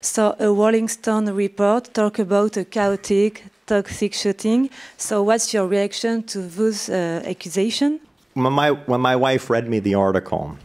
So a Rolling Stone report talk about a chaotic, toxic shooting. So what's your reaction to those uh, accusations? When my, when my wife read me the article,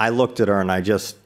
I looked at her and I just,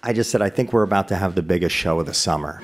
I just said, I think we're about to have the biggest show of the summer.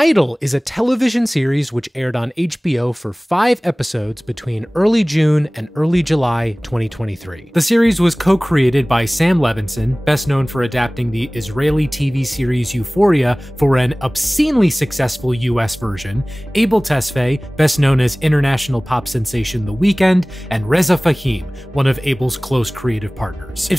Idol is a television series which aired on HBO for five episodes between early June and early July 2023. The series was co-created by Sam Levinson, best known for adapting the Israeli TV series Euphoria for an obscenely successful US version, Abel Tesfaye, best known as international pop sensation The Weeknd, and Reza Fahim, one of Abel's close creative partners. It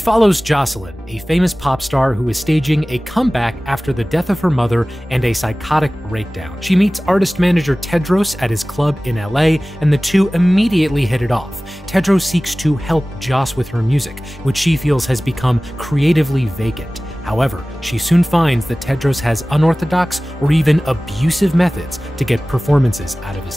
follows Jocelyn, a famous pop star who is staging a comeback after the death of her mother and a psychotic breakdown. She meets artist manager Tedros at his club in LA, and the two immediately hit it off. Tedros seeks to help Joss with her music, which she feels has become creatively vacant. However, she soon finds that Tedros has unorthodox or even abusive methods to get performances out of his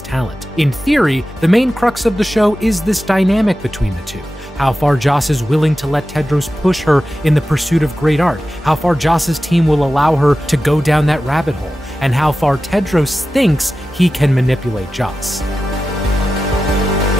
talent. In theory, the main crux of the show is this dynamic between the two how far Joss is willing to let Tedros push her in the pursuit of great art, how far Joss's team will allow her to go down that rabbit hole, and how far Tedros thinks he can manipulate Joss.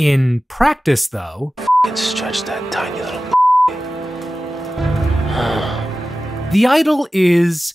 In practice, though, stretch that tiny little. The Idol is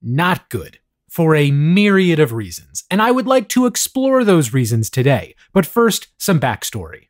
not good for a myriad of reasons, and I would like to explore those reasons today. But first, some backstory.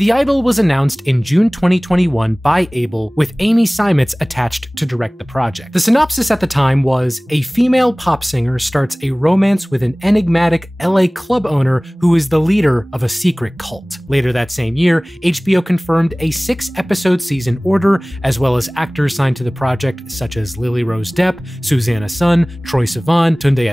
The Idol was announced in June 2021 by Abel, with Amy Seimetz attached to direct the project. The synopsis at the time was a female pop singer starts a romance with an enigmatic LA club owner who is the leader of a secret cult. Later that same year, HBO confirmed a six episode season order, as well as actors signed to the project such as Lily Rose Depp, Suzanna Son, Troye Sivan, Tunde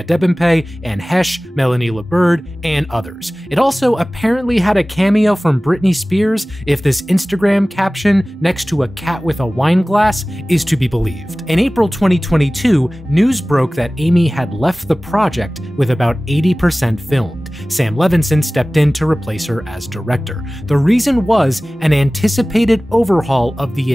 Adebimpe, Anne Heche, Melanie LaBerge, and others. It also apparently had a cameo from Britney Spears Spears if this Instagram caption next to a cat with a wine glass is to be believed. In April 2022, news broke that Amy had left the project with about 80% filmed. Sam Levinson stepped in to replace her as director. The reason was an anticipated overhaul of the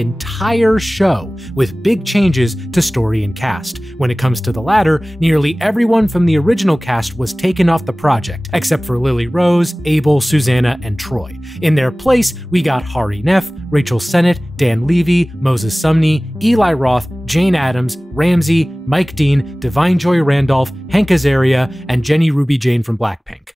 entire show, with big changes to story and cast. When it comes to the latter, nearly everyone from the original cast was taken off the project, except for Lily Rose, Abel, Suzanna, and Troye. In their place, place, we got Hari Nef, Rachel Sennett, Dan Levy, Moses Sumney, Eli Roth, Jane Adams, Ramsey, Mike Dean, Da'Vine Joy Randolph, Hank Azaria, and Jennie Ruby Jane from Blackpink.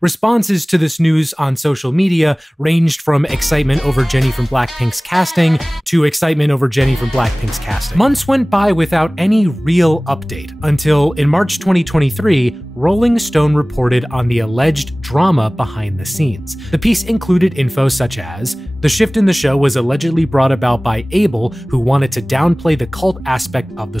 Responses to this news on social media ranged from excitement over Jennie from Blackpink's casting to excitement over Jennie from Blackpink's casting. Months went by without any real update until in March 2023, Rolling Stone reported on the alleged drama behind the scenes. The piece included info such as as the shift in the show was allegedly brought about by Abel, who wanted to downplay the cult aspect of the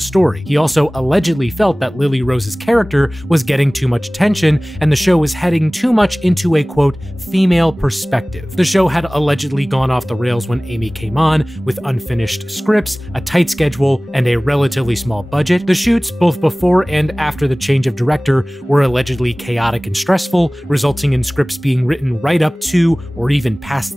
story. He also allegedly felt that Lily Rose's character was getting too much attention, and the show was heading too much into a quote, female perspective. The show had allegedly gone off the rails when Amy came on, with unfinished scripts, a tight schedule, and a relatively small budget. The shoots, both before and after the change of director, were allegedly chaotic and stressful, resulting in scripts being written right up to or even past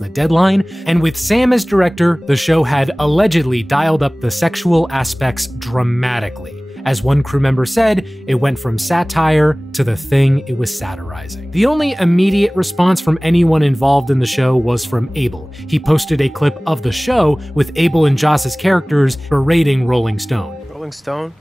the deadline. And with Sam as director, the show had allegedly dialed up the sexual aspects dramatically. As one crew member said, it went from satire to the thing it was satirizing. The only immediate response from anyone involved in the show was from Abel. He posted a clip of the show with Abel and Joss's characters berating Rolling Stone. Rolling Stone?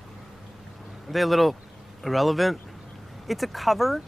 Are they a little irrelevant? It's a cover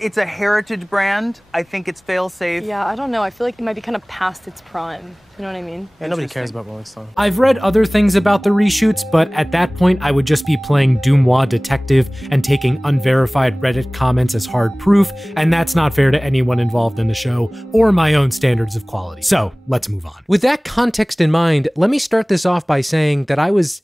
It's a heritage brand. I think it's fail safe. Yeah, I don't know. I feel like it might be kind of past its prime. You know what I mean? Yeah, nobody cares about Rolling Stone. I've read other things about the reshoots, but at that point, I would just be playing Dumois Detective and taking unverified Reddit comments as hard proof, and that's not fair to anyone involved in the show or my own standards of quality. So let's move on. With that context in mind, let me start this off by saying that I was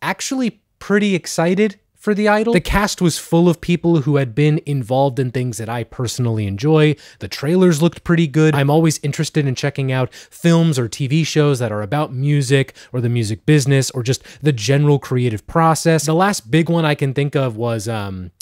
actually pretty excited for The Idol. The cast was full of people who had been involved in things that I personally enjoy. The trailers looked pretty good. I'm always interested in checking out films or TV shows that are about music or the music business or just the general creative process. The last big one I can think of was um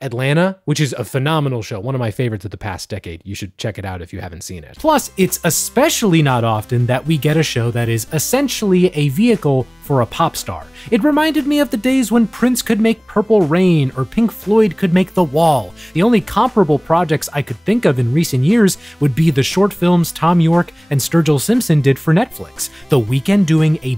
Atlanta, which is a phenomenal show, one of my favorites of the past decade. You should check it out if you haven't seen it. Plus, it's especially not often that we get a show that is essentially a vehicle for a pop star. It reminded me of the days when Prince could make Purple Rain or Pink Floyd could make The Wall. The only comparable projects I could think of in recent years would be the short films Thom Yorke and Sturgill Simpson did for Netflix. The Weeknd doing a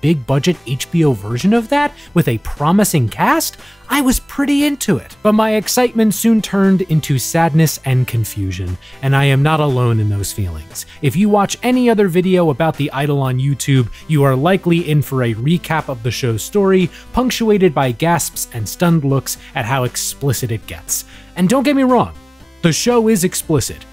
big budget HBO version of that with a promising cast? I was pretty into it. But my excitement soon turned into sadness and confusion, and I am not alone in those feelings. If you watch any other video about the idol on YouTube, you are likely in for a recap of the show's story, punctuated by gasps and stunned looks at how explicit it gets. And don't get me wrong, the show is explicit.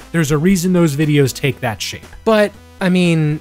There's a reason those videos take that shape. But, I mean,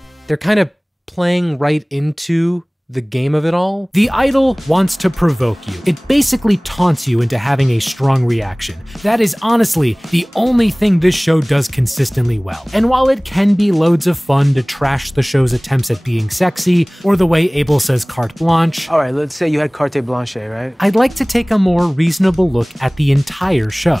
they're kind of playing right into the game of it all? The idol wants to provoke you. It basically taunts you into having a strong reaction. That is honestly the only thing this show does consistently well. And while it can be loads of fun to trash the show's attempts at being sexy, or the way Abel says carte blanche, All right, let's say you had carte blanche, right? I'd like to take a more reasonable look at the entire show.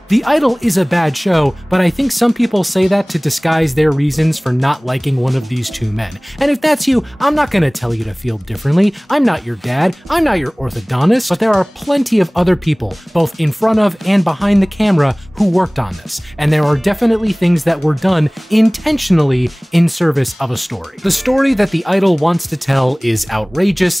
The Idol is a bad show, but I think some people say that to disguise their reasons for not liking one of these two men. And if that's you, I'm not gonna tell you to feel differently. I'm not your dad, I'm not your orthodontist, but there are plenty of other people, both in front of and behind the camera, who worked on this. And there are definitely things that were done intentionally in service of a story. The story that the Idol wants to tell is outrageous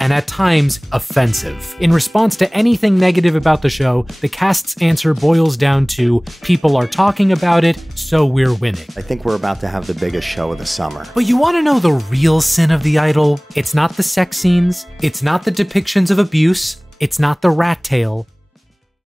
and at times offensive. In response to anything negative about the show, the cast's answer boils down to people are talking about it, so we're winning. I think we're about to have the biggest show of the summer. But you want to know the real sin of the idol? It's not the sex scenes, it's not the depictions of abuse, it's not the rat tail.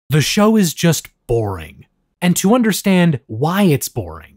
The show is just boring. And to understand why it's boring,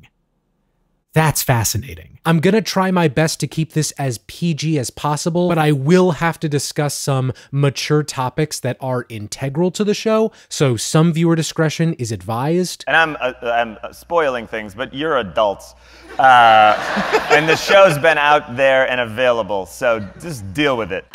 that's fascinating. I'm gonna try my best to keep this as PG as possible, but I will have to discuss some mature topics that are integral to the show, so some viewer discretion is advised. and I'm uh, I'm spoiling things, but you're adults, uh, and the show's been out there and available, so just deal with it.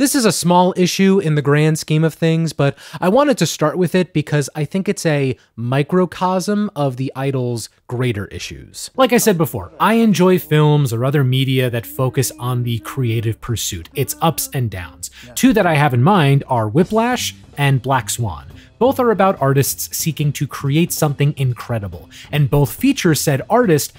This is a small issue in the grand scheme of things, but I wanted to start with it because I think it's a microcosm of the idol's greater issues. Like I said before, I enjoy films or other media that focus on the creative pursuit, its ups and downs. Two that I have in mind are Whiplash and Black Swan. Both are about artists seeking to create something incredible, and both feature said artist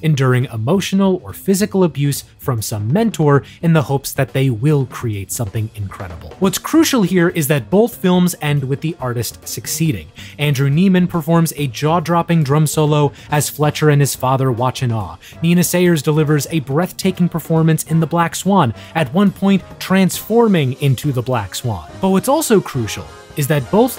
enduring emotional or physical abuse from some mentor in the hopes that they will create something incredible. What's crucial here is that both films end with the artist succeeding. Andrew Neiman performs a jaw-dropping drum solo as Fletcher and his father watch in awe. Nina Sayers delivers a breathtaking performance in The Black Swan, at one point transforming into the Black Swan. But what's also crucial is that both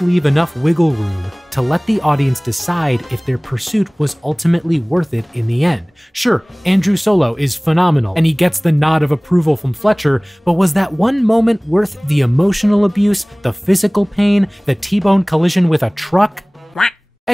leave enough wiggle room to let the audience decide if their pursuit was ultimately worth it in the end. Sure, Andrew Solo is phenomenal and he gets the nod of approval from Fletcher, but was that one moment worth the emotional abuse, the physical pain, the T-bone collision with a truck?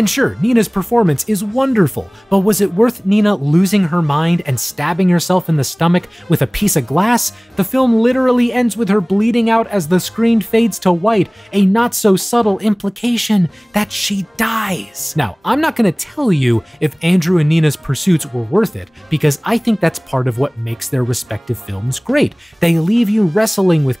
And sure, Nina's performance is wonderful, but was it worth Nina losing her mind and stabbing herself in the stomach with a piece of glass? The film literally ends with her bleeding out as the screen fades to white, a not so subtle implication that she dies. Now, I'm not gonna tell you if Andrew and Nina's pursuits were worth it, because I think that's part of what makes their respective films great. They leave you wrestling with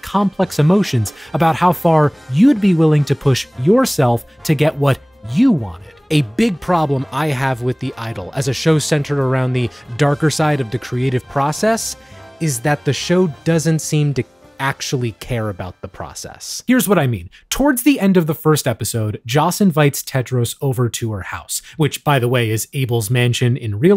complex emotions about how far you'd be willing to push yourself to get what you wanted. A big problem I have with The Idol as a show centered around the darker side of the creative process is that the show doesn't seem to actually care about the process. Here's what I mean. Towards the end of the first episode, Joss invites Tedros over to her house, which, by the way, is Abel's mansion in real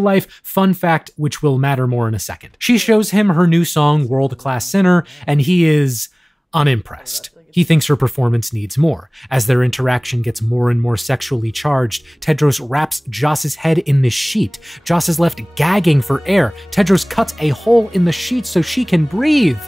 life. Fun fact, which will matter more in a second. She shows him her new song, World Class Sinner, and he is unimpressed. He thinks her performance needs more. As their interaction gets more and more sexually charged, Tedros wraps Joss's head in the sheet. Joss is left gagging for air. Tedros cuts a hole in the sheet so she can breathe.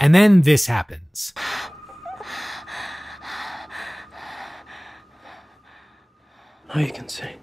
And then this happens. Now you can sing.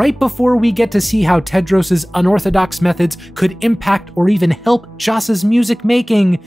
Right before we get to see how Tedros' unorthodox methods could impact or even help Joss's music making,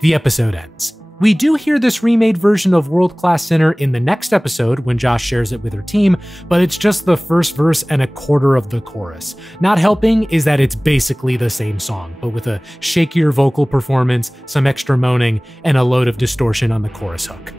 the episode ends. We do hear this remade version of World Class Sinner in the next episode when Joss shares it with her team, but it's just the first verse and a quarter of the chorus. Not helping is that it's basically the same song, but with a shakier vocal performance, some extra moaning, and a load of distortion on the chorus hook.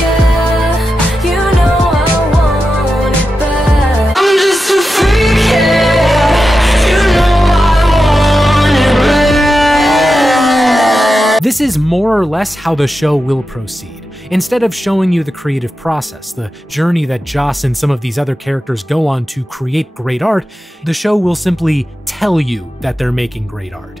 This is more or less how the show will proceed. Instead of showing you the creative process, the journey that Joss and some of these other characters go on to create great art, the show will simply tell you that they're making great art.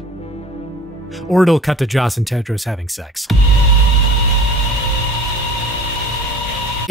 Or it'll cut to Joss and Tedros having sex.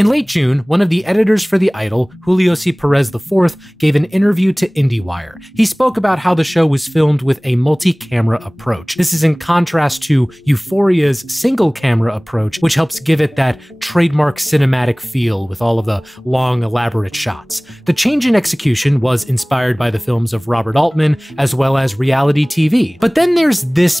In late June, one of the editors for The Idol, Julio C. Perez IV, gave an interview to IndieWire. He spoke about how the show was filmed with a multi camera approach. This is in contrast to Euphoria's single camera approach, which helps give it that trademark cinematic feel with all of the long, elaborate shots. The change in execution was inspired by the films of Robert Altman as well as reality TV. But then there's this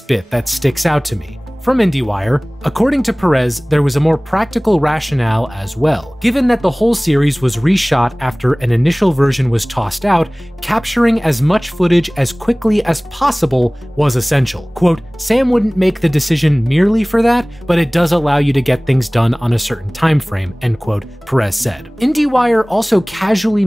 bit that sticks out to me. From IndieWire, according to Perez, there was a more practical rationale as well. Given that the whole series was reshot after an initial version was tossed out, capturing as much footage as quickly as possible was essential. Quote, Sam wouldn't make the decision merely for that, but it does allow you to get things done on a certain time frame, end quote, Perez said. IndieWire also casually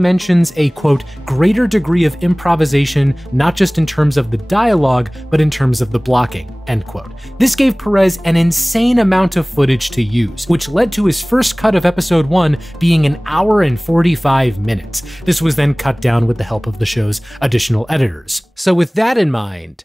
mentions a quote, greater degree of improvisation, not just in terms of the dialogue, but in terms of the blocking, end quote. This gave Perez an insane amount of footage to use, which led to his first cut of episode 1 being an hour and 45 minutes. This was then cut down with the help of the show's additional editors. So, with that in mind,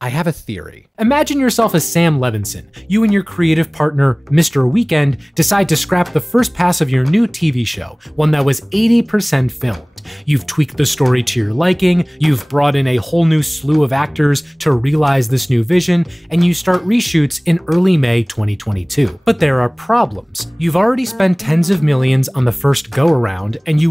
I have a theory. Imagine yourself as Sam Levinson. You and your creative partner, Mr. Weeknd, decide to scrap the first pass of your new TV show, one that was 80% filmed. You've tweaked the story to your liking, you've brought in a whole new slew of actors to realize this new vision, and you start reshoots in early May 2022. But there are problems. You've already spent tens of millions on the first go around, and you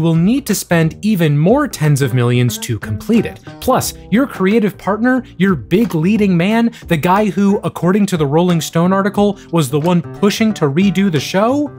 will need to spend even more tens of millions to complete it. Plus, your creative partner, your big leading man, the guy who, according to the Rolling Stone article, was the one pushing to redo the show,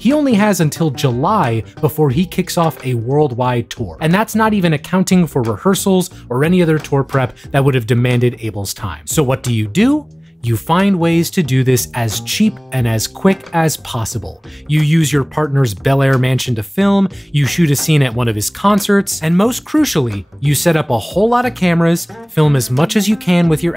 he only has until July before he kicks off a worldwide tour. And that's not even accounting for rehearsals or any other tour prep that would have demanded Abel's time. So what do you do? You find ways to do this as cheap and as quick as possible. You use your partner's Bel Air mansion to film, you shoot a scene at one of his concerts, and most crucially, you set up a whole lot of cameras, film as much as you can with your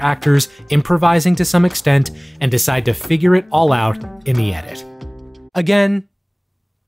actors, improvising to some extent, and decide to figure it all out in the edit. Again,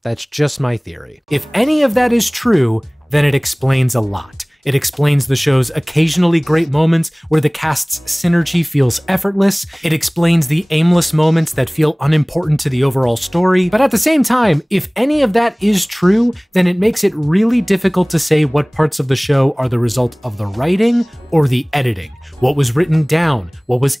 that's just my theory. If any of that is true, then it explains a lot. It explains the show's occasionally great moments where the cast's synergy feels effortless. It explains the aimless moments that feel unimportant to the overall story. But at the same time, if any of that is true, then it makes it really difficult to say what parts of the show are the result of the writing or the editing. What was written down? What was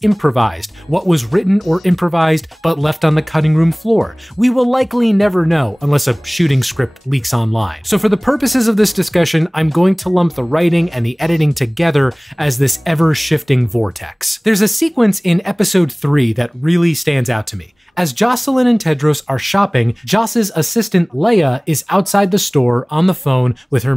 improvised? What was written or improvised but left on the cutting room floor? We will likely never know unless a shooting script leaks online. So for the purposes of this discussion, I'm going to lump the writing and the editing together as this ever shifting vortex. There's a sequence in episode 3 that really stands out to me. As Jocelyn and Tedros are shopping, Joss's assistant Leia is outside the store on the phone with her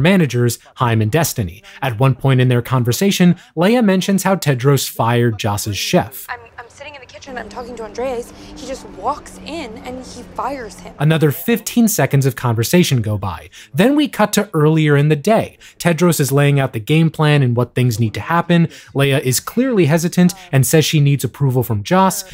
managers, Haim and Destiny. At one point in their conversation, Leia mentions how Tedros fired Joss's chef. I'm, I'm sitting in the kitchen, I'm talking to Andreas. He just walks in and he fires him. Another 15 seconds of conversation go by. Then we cut to earlier in the day. Tedros is laying out the game plan and what things need to happen. Leia is clearly hesitant and says she needs approval from Joss.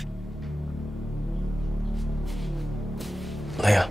Leia.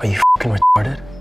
Are you fucking retarded?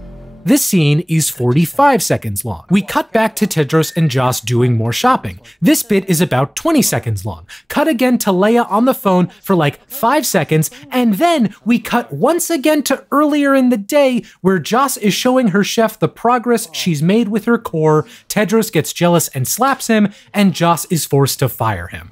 This scene is 45 seconds long. We cut back to Tedros and Joss doing more shopping. This bit is about 20 seconds long. Cut again to Leia on the phone for like 5 seconds, and then we cut once again to earlier in the day where Joss is showing her chef the progress she's made with her core. Tedros gets jealous and slaps him, and Joss is forced to fire him.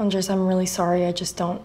Andres, I'm really sorry. I just don't.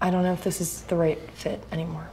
I don't know if this is the right fit anymore.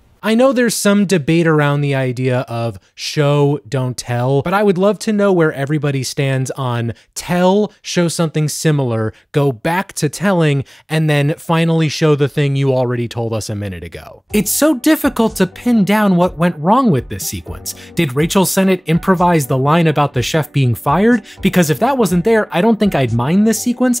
I know there's some debate around the idea of show, don't tell, but I would love to know where everybody stands on tell, show something similar, go back to telling, and then finally show the thing you already told us a minute ago. It's so difficult to pin down what went wrong with this sequence. Did Rachel Sennett improvise the line about the chef being fired? Because if that wasn't there, I don't think I'd mind this sequence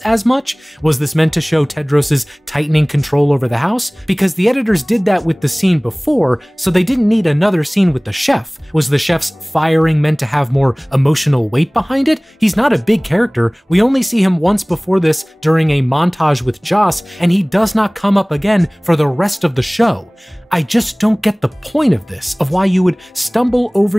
as much. Was this meant to show Tedros's tightening control over the house? Because the editors did that with the scene before so they didn't need another scene with the chef. Was the chef's firing meant to have more emotional weight behind it? He's not a big character. We only see him once before this during a montage with Joss, and he does not come up again for the rest of the show. I just don't get the point of this, of why you would stumble over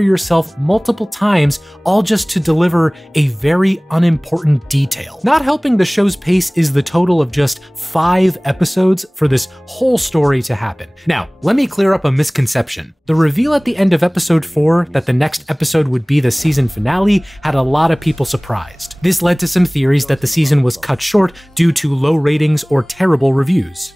yourself multiple times, all just to deliver a very unimportant detail. Not helping the show's pace is the total of just five episodes for this whole story to happen. Now, let me clear up a misconception. The reveal at the end of episode 4 that the next episode would be the season finale had a lot of people surprised. This led to some theories that the season was cut short due to low ratings or terrible reviews.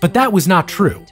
But that was not true.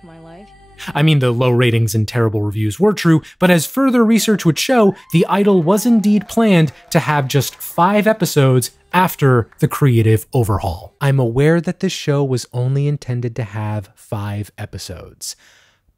I mean, the low ratings and terrible reviews were true, but as further research would show, The Idol was indeed planned to have just five episodes after the creative overhaul. I'm aware that this show was only intended to have five episodes.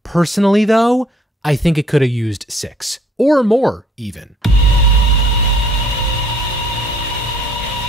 Personally, though, I think it could have used six, or more, even.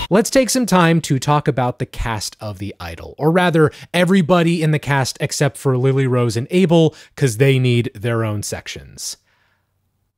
Let's take some time to talk about the cast of The Idol, or rather, everybody in the cast except for Lily Rose and Abel, because they need their own sections.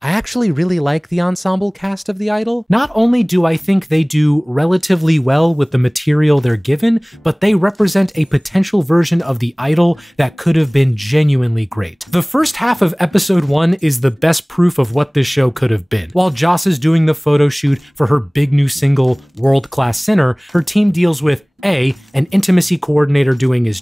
I actually really like the ensemble cast of The Idol. Not only do I think they do relatively well with the material they're given, but they represent a potential version of The Idol that could have been genuinely great. The first half of episode 1 is the best proof of what this show could have been. While Joss is doing the photo shoot for her big new single, World Class Sinner, her team deals with a, an intimacy coordinator doing his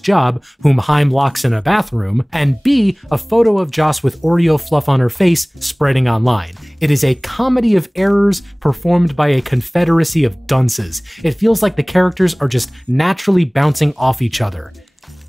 job, whom Chaim locks in a bathroom, and B, a photo of Joss with Oreo fluff on her face spreading online. It is a comedy of errors performed by a confederacy of dunces. It feels like the characters are just naturally bouncing off each other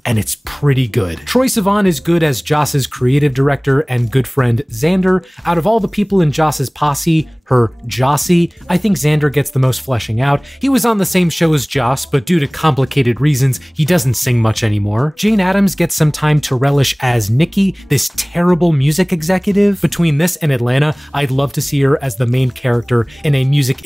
and it's pretty good. Troye Sivan is good as Joss's creative director and good friend Xander. Out of all the people in Joss's posse, her Jossie, I think Xander gets the most fleshing out. He was on the same show as Joss, but due to complicated reasons, he doesn't sing much anymore. Jane Adams gets some time to relish as Nikki, this terrible music executive. Between this and Atlanta, I'd love to see her as the main character in a music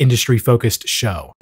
industry focused show.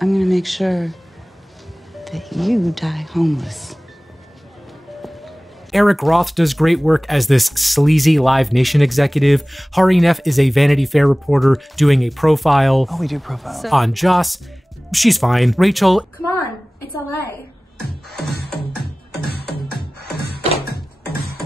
I'm gonna make sure that you die homeless. Eli Roth does great work as this sleazy Live Nation executive. Hari Nef is a Vanity Fair reporter doing a profile Oh, we do profiles. on Joss. She's fine. Rachel Come on, it's LA.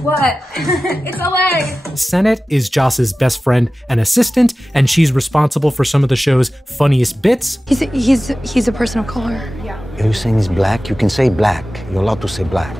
What? it's a leg. Sennett is Joss's best friend and assistant, and she's responsible for some of the show's funniest bits. He's a, he's he's a person of color. Yeah. Are you saying he's black? You can say black. You're allowed to say black.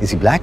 Is he black?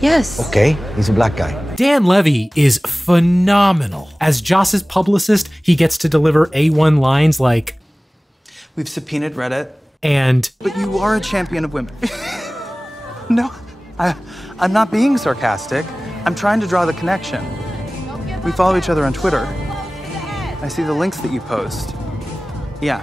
Yes. Okay, he's a black guy. Dan Levy is phenomenal. As Joss's publicist, he gets to deliver A1 lines like, We've subpoenaed Reddit. and But you are a champion of women. no, I, I'm not being sarcastic. I'm trying to draw the connection. We follow each other on Twitter. I see the links that you post. Yeah.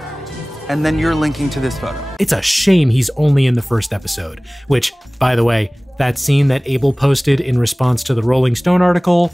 And then you're linking to this photo. It's a shame he's only in the first episode, which, by the way, that scene that Abel posted in response to the Rolling Stone article,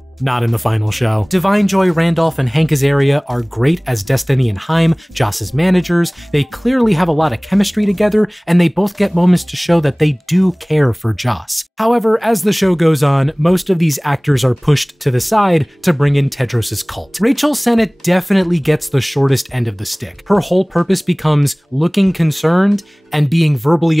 not in the final show. Da'Vine Joy Randolph and Hank Azaria are great as Destiny and Haim, Joss's managers. They clearly have a lot of chemistry together, and they both get moments to show that they do care for Joss. However, as the show goes on, most of these actors are pushed to the side to bring in Tedros' cult. Rachel Sennett definitely gets the shortest end of the stick. Her whole purpose becomes looking concerned and being verbally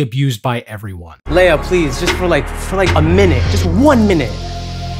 abused by everyone. Leia, please, just for like for like a minute, just one minute,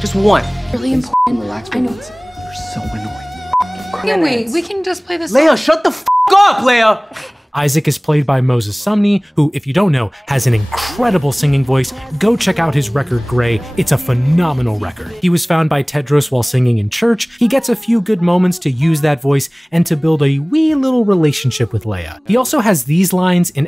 just one. Really important. Relax, I know. You're so annoying. Can wait, we can just play this. Leia, shut the f up, Leia. Isaac is played by Moses Sumney, who, if you don't know, has an incredible singing voice. Go check out his record Gray. It's a phenomenal record. He was found by Tedros while singing in church. He gets a few good moments to use that voice and to build a wee little relationship with Leia. He also has these lines in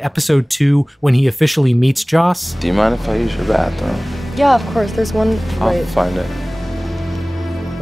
episode 2 when he officially meets Joss. Do you mind if I use your bathroom? Yeah, of course. There's one I'll right. find it.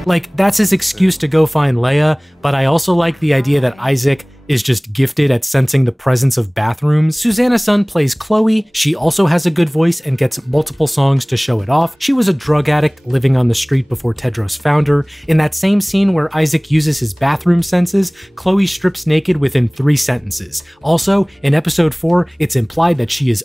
Like, that's his excuse to go find Leia, but I also like the idea that Isaac is just gifted at sensing the presence of bathrooms. Suzanna Son plays Chloe. She also has a good voice and gets multiple songs to show it off. She was a drug addict living on the street before Tedros found her. In that same scene where Isaac uses his bathroom senses, Chloe strips naked within three sentences. Also, in episode 4, it's implied that she is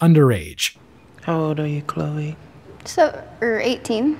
underage. How old are you, Chloe? So, or 18.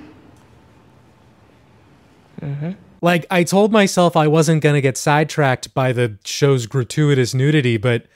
Mm-hmm. Like, I told myself I wasn't going to get sidetracked by the show's gratuitous nudity, but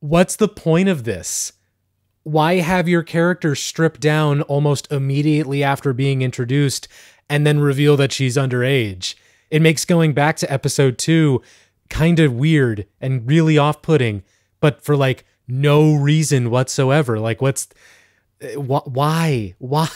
what's the point of this? Why have your character stripped down almost immediately after being introduced and then reveal that she's underage? It makes going back to episode two kind of weird and really off putting, but for like no reason whatsoever. Like, what's. Wh- Why? Why?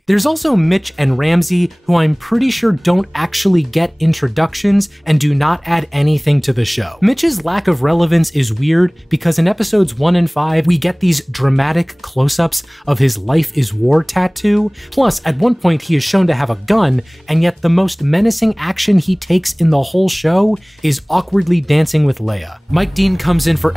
There's also Mitch and Ramsey, who I'm pretty sure don't actually get introductions and do not add anything to the show. Mitch's lack of relevance is weird because in episodes 1 and 5, we get these dramatic close ups of his Life is War tattoo. Plus, at one point, he is shown to have a gun, and yet the most menacing action he takes in the whole show is awkwardly dancing with Leia. Mike Dean comes in for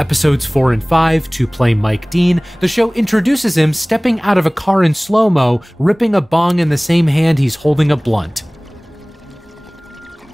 episodes 4 and 5 to play Mike Dean. The show introduces him stepping out of a car in slow mo, ripping a bong in the same hand he's holding a blunt.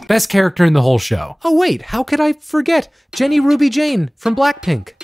Best character in the whole show. Oh, wait, how could I forget? Jennie Ruby Jane from Blackpink.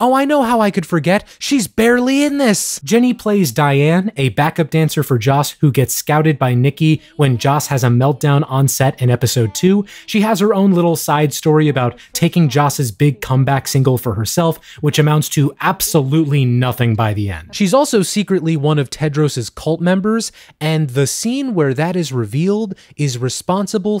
Oh, I know how I could forget. She's barely in this. Jennie plays Diane, a backup dancer for Joss who gets scouted by Nikki when Joss has a meltdown on set in episode 2. She has her own little side story about taking Joss's big comeback single for herself, which amounts to absolutely nothing by the end. She's also secretly one of Tedros's cult members, and the scene where that is revealed is responsible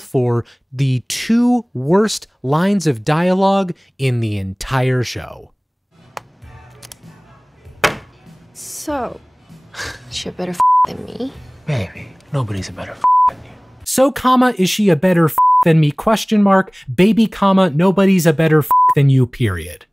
for the two worst lines of dialogue in the entire show. So, she a better f- than me? Baby, nobody's a better f- than you. So, comma, is she a better f- than me? Question mark. Baby, comma, nobody's a better f- than you, period.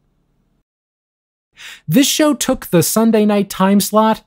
This show took the Sunday night time slot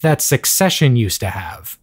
that Succession used to have.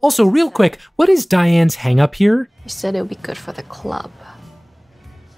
Also, real quick, what is Diane's hang up here? You said it would be good for the club.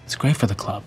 It's great for the club.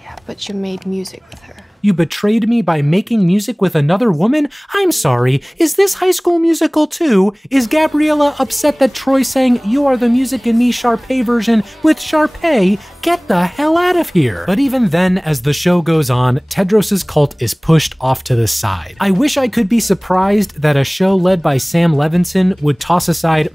Yeah, but you made music with her. You betrayed me by making music with another woman? I'm sorry. Is this high school musical too? Is Gabriella upset that Troy sang You Are the Music in Me Sharpay version with Sharpay? Get the hell out of here. But even then, as the show goes on, Tedros's cult is pushed off to the side. I wish I could be surprised that a show led by Sam Levinson would toss aside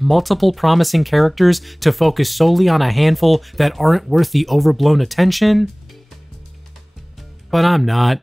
multiple promising characters to focus solely on a handful that aren't worth the overblown attention but I'm not.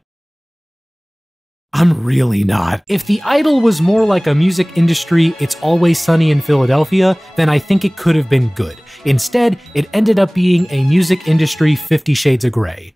I'm really not. If The Idol was more like a music industry, It's Always Sunny in Philadelphia, then I think it could have been good. Instead, it ended up being a music industry 50 Shades of Grey.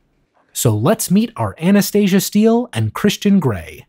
So let's meet our Anastasia Steele and Christian Grey.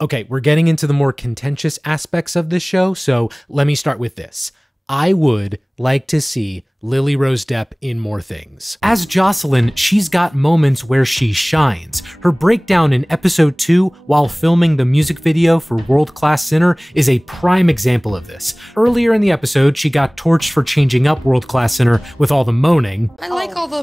Okay, we're getting into the more contentious aspects of this show, so let me start with this. I would like to see Lily Rose Depp in more things. As Jocelyn, she's got moments where she shines. Her breakdown in episode 2 while filming the music video for World Class Sinner is a prime example of this. Earlier in the episode, she got torched for changing up World Class Sinner with all the moaning. I like all the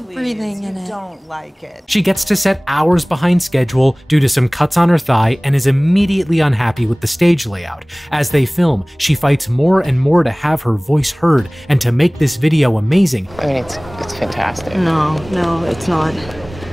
breathing in it. Don't like it. She gets to set hours behind schedule due to some cuts on her thigh and is immediately unhappy with the stage layout. As they film, she fights more and more to have her voice heard and to make this video amazing. I mean, it's it's fantastic. No, no, it's not.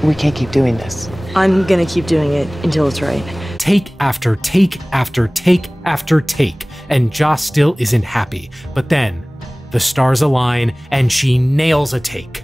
We can't keep doing this. I'm gonna keep doing it until it's right. Take after take after take after take, and Joss still isn't happy. But then, the stars align and she nails a take.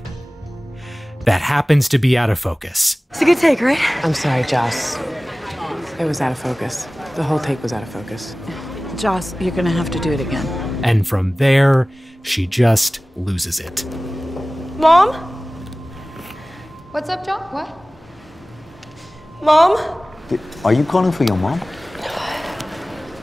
That happens to be out of focus. It's a good take, right? I'm sorry, Joss. It was out of focus. The whole take was out of focus. Joss, you're gonna have to do it again. And from there, she just loses it. Mom? What's up, John? What? Mom? Are you calling for your mom?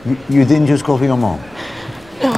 You, you didn't just call for your mom. No.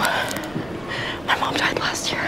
My mom died last year.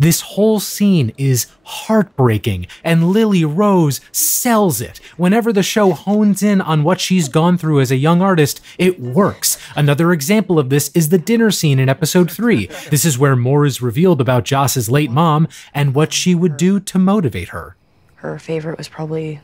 This whole scene is heartbreaking, and Lily Rose sells it. Whenever the show hones in on what she's gone through as a young artist, it works. Another example of this is the dinner scene in episode 3. This is where more is revealed about Joss's late mom and what she would do to motivate her. Her favorite was probably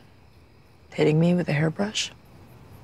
hitting me with a hairbrush.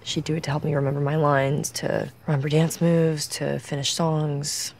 She'd do it to help me remember my lines, to remember dance moves, to finish songs.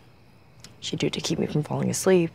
She'd do it to keep me from falling asleep.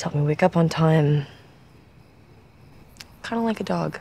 To help me wake up on time. Kind of like a dog.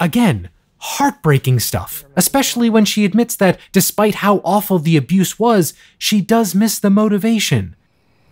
Again, heartbreaking stuff, especially when she admits that despite how awful the abuse was, she does miss the motivation.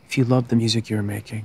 If you loved the music you were making,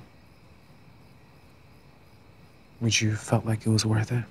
would you felt like it was worth it?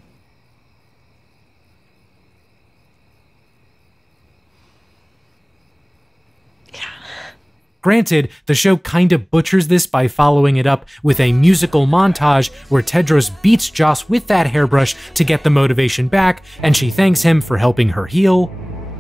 Granted, the show kind of butchers this by following it up with a musical montage where Tedros beats Joss with that hairbrush to get the motivation back, and she thanks him for helping her heal.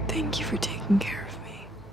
Thank you for taking care.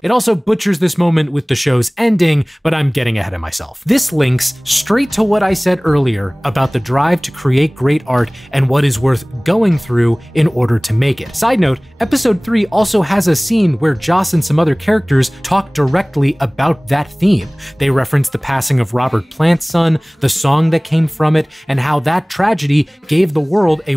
It also butchers this moment with the show's ending, but I'm getting ahead of myself. This links straight to what I said earlier about the drive to create great art and what is worth going through in order to make it. Side note, episode 3 also has a scene where Joss and some other characters talk directly about that theme. They reference the passing of Robert Plant's son, the song that came from it, and how that tragedy gave the world a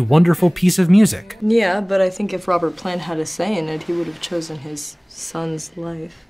wonderful piece of music. Yeah, but I think if Robert Plant had a say in it, he would have chosen his son's life.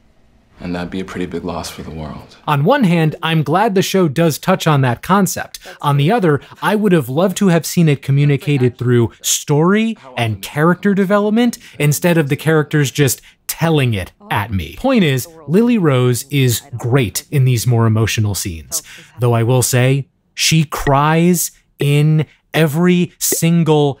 And that'd be a pretty big loss for the world. On one hand, I'm glad the show does touch on that concept. On the other, I would have loved to have seen it communicated through story and character development instead of the characters just telling it at me. Point is, Lily Rose is great in these more emotional scenes. Though I will say, she cries in every single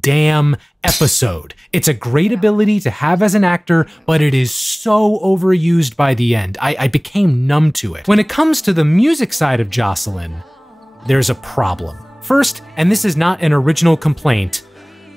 damn episode. It's a great ability to have as an actor, but it is so overused by the end. I, I became numb to it. When it comes to the music side of Jocelyn, there's a problem. First, and this is not an original complaint,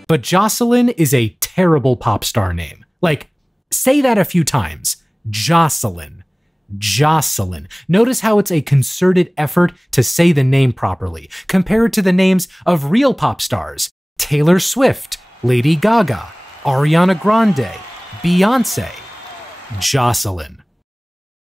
but Jocelyn is a terrible pop star name. Like, say that a few times. Jocelyn. Jocelyn. Notice how it's a concerted effort to say the name properly, compared to the names of real pop stars Taylor Swift, Lady Gaga, Ariana Grande, Beyonce. Jocelyn.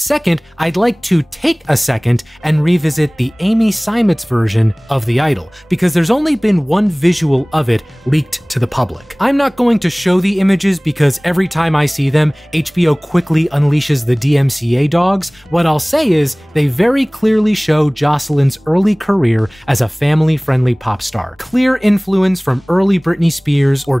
Second, I'd like to take a second and revisit the Amy Seimetz version of The Idol, because there's only been one visual of it leaked to the public. I'm not going to show the images because every time I see them, HBO quickly unleashes the DMCA dogs. What I'll say is, they very clearly show Jocelyn's early career as a family friendly pop star. Clear influence from early Britney Spears or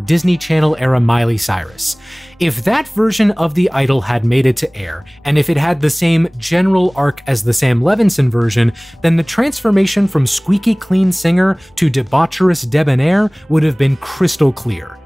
Disney Channel era Miley Cyrus. If that version of The Idol had made it to air, and if it had the same general arc as the Sam Levinson version, then the transformation from squeaky clean singer to debaucherous debonair would have been crystal clear.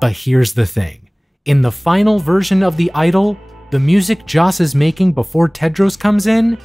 But here's the thing. In the final version of The Idol, the music Joss is making before Tedros comes in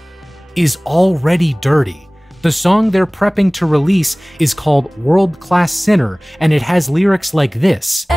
is already dirty. The song they're prepping to release is called World Class Sinner, and it has lyrics like this.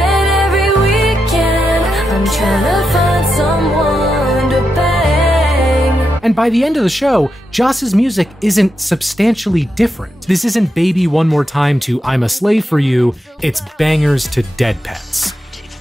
I'm trying to find someone to bang. And by the end of the show, Joss's music isn't substantially different. This isn't Baby One More Time to I'm a Slave for You, it's bangers to Dead Pets.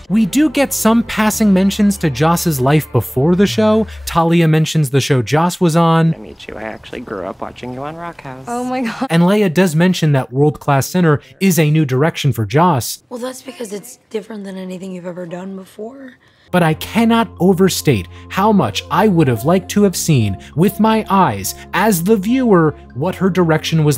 We do get some passing mentions to Joss's life before the show. Talia mentions the show Joss was on. I meet you. I actually grew up watching you on Rock House. Oh my god. And Leia does mention that World Class Sinner is a new direction for Joss, Well, that's because it's different than anything you've ever done before. but I cannot overstate how much I would have liked to have seen with my eyes as the viewer what her direction was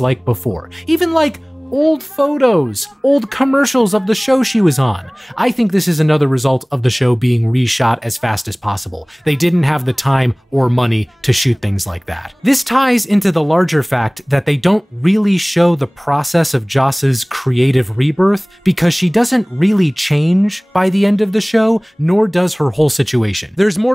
like before. Even like old photos, old commercials of the show she was on. I think this is another result of the show being reshot as fast as possible. They didn't have the time or money to shoot things like that. This ties into the larger fact that they don't really show the process of Joss's creative rebirth because she doesn't really change by the end of the show, nor does her whole situation. There's more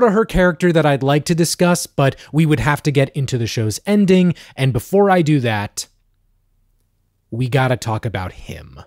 to her character that I'd like to discuss, but we would have to get into the show's ending, and before I do that, we gotta talk about him.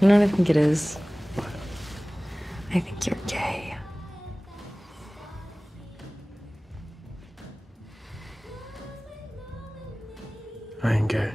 You know what I think it is? I think you're gay. I ain't gay.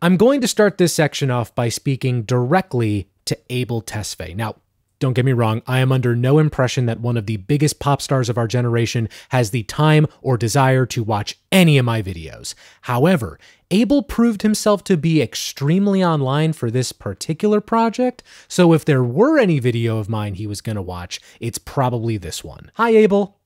I'm going to start this section off by speaking directly to Abel Tesfaye. Now, don't get me wrong, I am under no impression that one of the biggest pop stars of our generation has the time or desire to watch any of my videos. However, Abel proved himself to be extremely online for this particular project, so if there were any video of mine he was going to watch, it's probably this one. Hi, Abel.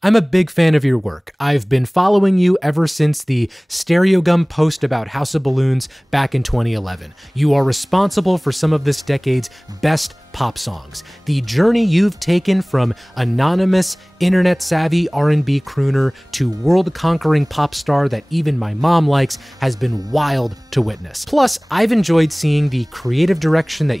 I'm a big fan of your work. I've been following you ever since the Stereogum post about House of Balloons back in 2011. You are responsible for some of this decade's best pop songs. The journey you've taken from anonymous, internet-savvy R&B crooner to world-conquering pop star that even my mom likes has been wild to witness. Plus, I've enjoyed seeing the creative direction that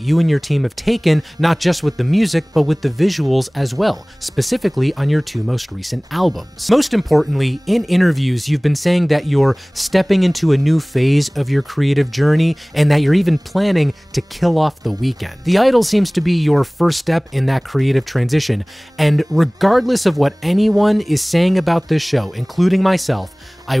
you and your team have taken, not just with the music, but with the visuals as well, specifically on your two most recent albums. Most importantly, in interviews, you've been saying that you're stepping into a new phase of your creative journey and that you're even planning to kill off the Weeknd. The Idol seems to be your first step in that creative transition, and regardless of what anyone is saying about this show, including myself, I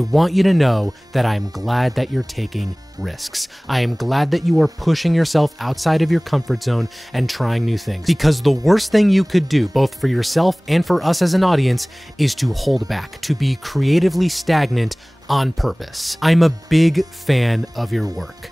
want you to know that I'm glad that you're taking risks. I am glad that you are pushing yourself outside of your comfort zone and trying new things. Because the worst thing you could do, both for yourself and for us as an audience, is to hold back, to be creatively stagnant on purpose. I'm a big fan of your work.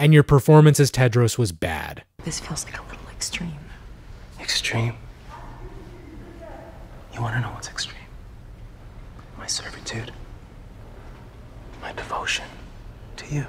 And your performance as Tedros was bad. This feels like a little extreme. Extreme? You want to know what's extreme? My servitude. My devotion to you.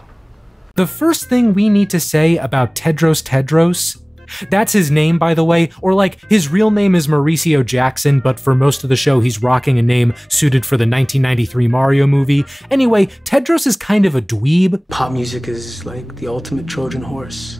The first thing we need to say about Tedros Tedros that's his name, by the way, or like his real name is Mauricio Jackson, but for most of the show he's rocking a name suited for the 1993 Mario movie. Anyway, Tedros is kind of a dweeb. Pop music is like the ultimate Trojan horse.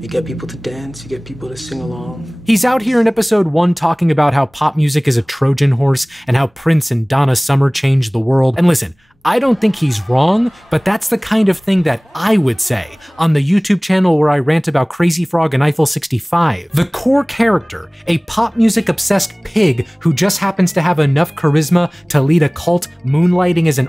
You get people to dance, you get people to sing along. He's out here in episode 1 talking about how pop music is a Trojan horse and how Prince and Donna Summer changed the world. And listen, I don't think he's wrong, but that's the kind of thing that I would say on the YouTube channel where I rant about Crazy Frog and Eiffel 65. The core character, a pop music obsessed pig who just happens to have enough charisma to lead a cult moonlighting as an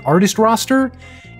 artist roster,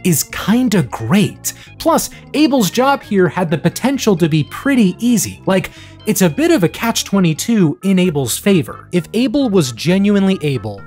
is kinda great. Plus, Abel's job here had the potential to be pretty easy. Like, it's a bit of a catch 22 in Abel's favor. If Abel was genuinely able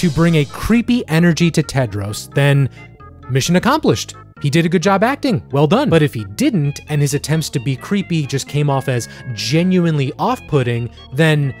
to bring a creepy energy to Tedros, then mission accomplished. He did a good job acting. Well done. But if he didn't, and his attempts to be creepy just came off as genuinely off putting, then,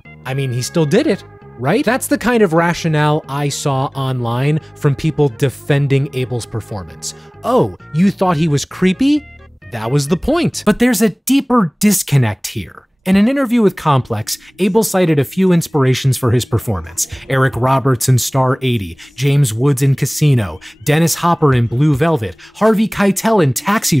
I mean, he still did it, right? That's the kind of rationale I saw online from people defending Abel's performance. Oh, you thought he was creepy? That was the point. But there's a deeper disconnect here. In an interview with Complex, Abel cited a few inspirations for his performance Eric Roberts in Star 80, James Woods in Casino, Dennis Hopper in Blue Velvet, Harvey Keitel in Taxi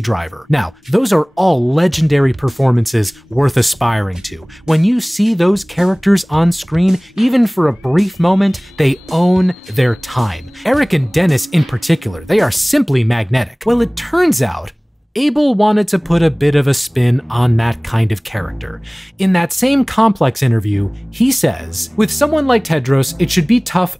Driver. Now, those are all legendary performances worth aspiring to. When you see those characters on screen, even for a brief moment, they own their time. Eric and Dennis in particular, they are simply magnetic. Well, it turns out Abel wanted to put a bit of a spin on that kind of character. In that same complex interview, he says, With someone like Tedros, it should be tough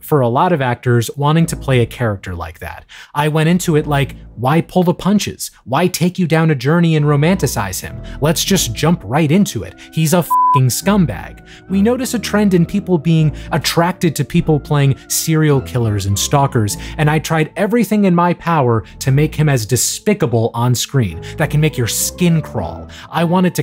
for a lot of actors wanting to play a character like that. I went into it like, why pull the punches? Why take you down a journey and romanticize him? Let's just jump right into it. He's a scumbag. We notice a trend in people being attracted to people playing serial killers and stalkers, and I tried everything in my power to make him as despicable on screen that can make your skin crawl. I wanted to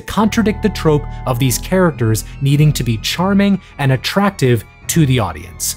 contradict the trope of these characters needing to be charming and attractive to the audience.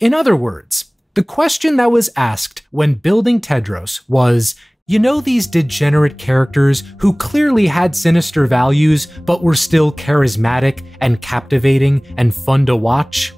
In other words, the question that was asked when building Tedros was you know these degenerate characters who clearly had sinister values but were still charismatic and captivating and fun to watch?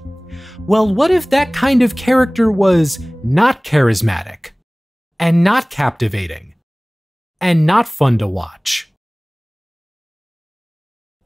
Well, what if that kind of character was not charismatic and not captivating and not fun to watch.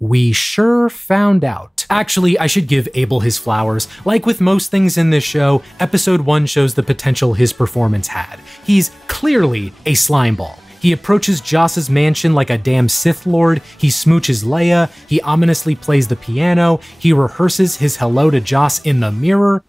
We sure found out. Actually, I should give Abel his flowers. Like with most things in this show, episode 1 shows the potential his performance had. He's clearly a slimeball. He approaches Joss's mansion like a damn Sith Lord, he smooches Leia, he ominously plays the piano, he rehearses his hello to Joss in the mirror.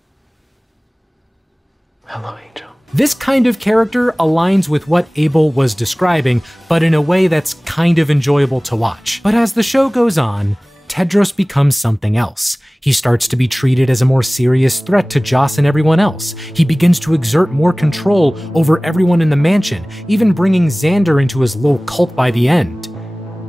Hello, Angel. This kind of character aligns with what Abel was describing, but in a way that's kind of enjoyable to watch. But as the show goes on, Tedros becomes something else. He starts to be treated as a more serious threat to Joss and everyone else. He begins to exert more control over everyone in the mansion, even bringing Xander into his little cult by the end.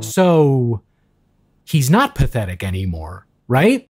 So, he's not pathetic anymore, right?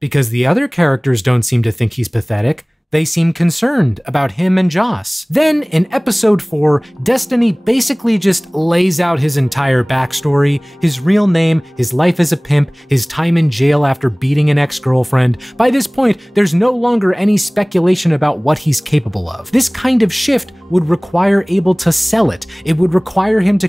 Because the other characters don't seem to think he's pathetic. They seem concerned about him and Joss. Then, in episode 4, Destiny basically just lays out his entire backstory his real name, his life as a pimp, his time in jail after beating an ex girlfriend. By this point, there's no longer any speculation about what he's capable of. This kind of shift would require Abel to sell it, it would require him to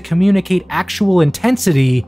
communicate actual intensity.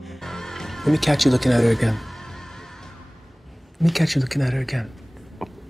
Let me catch you looking at her again. Let me catch you looking at her again.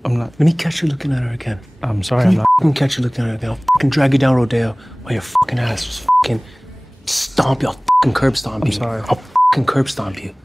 I'm not. Let me catch you looking at her again. I'm sorry, Let I'm me not. fucking catch you looking at her again. I'll fucking drag you down Rodeo while your fucking ass just fucking stomp you. I'll fucking curb stomp I'm you. sorry. I'll fucking curb stomp you.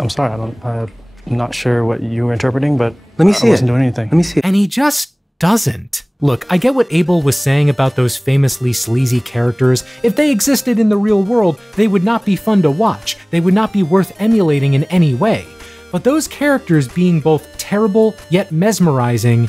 I'm sorry. I don't. I'm not sure what you were interpreting, but Let me see I wasn't it. doing anything. Let me see it. And he just doesn't. Look, I get what Abel was saying about those famously sleazy characters. If they existed in the real world, they would not be fun to watch. They would not be worth emulating in any way. But those characters being both terrible yet mesmerizing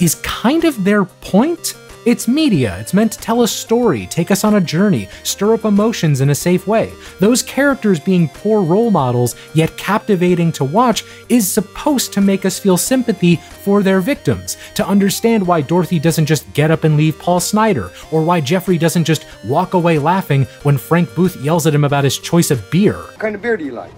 is kind of their point. It's media, it's meant to tell a story, take us on a journey, stir up emotions in a safe way. Those characters being poor role models, yet captivating to watch, is supposed to make us feel sympathy for their victims, to understand why Dorothy doesn't just get up and leave Paul Snider, or why Jeffrey doesn't just walk away laughing when Frank Booth yells at him about his choice of beer. What kind of beer do you like?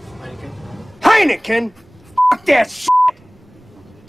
Heineken. Fuck that shit.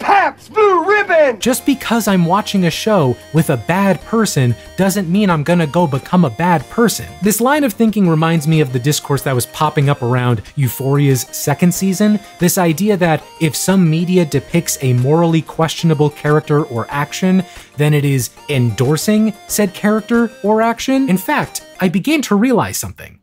Pabst Blue Ribbon. Just because I'm watching a show with a bad person doesn't mean I'm gonna go become a bad person. This line of thinking reminds me of the discourse that was popping up around Euphoria's second season. This idea that if some media depicts a morally questionable character or action, then it is endorsing said character or action. In fact, I began to realize something.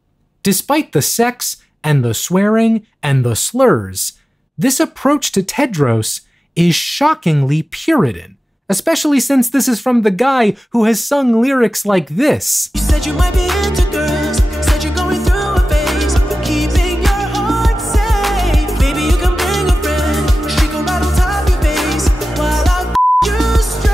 Despite the sex and the swearing and the slurs, this approach to Tedros is shockingly Puritan, especially since this is from the guy who has sung lyrics like this. You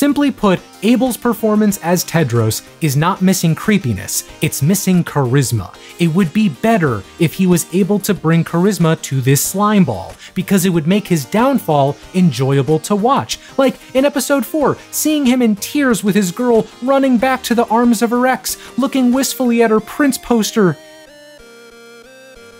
Simply put, Abel's performance as Tedros is not missing creepiness, it's missing charisma. It would be better if he was able to bring charisma to this slimeball, because it would make his downfall enjoyable to watch. Like in episode 4, seeing him in tears with his girl running back to the arms of her ex, looking wistfully at her Prince poster.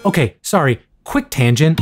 Okay, sorry, quick tangent.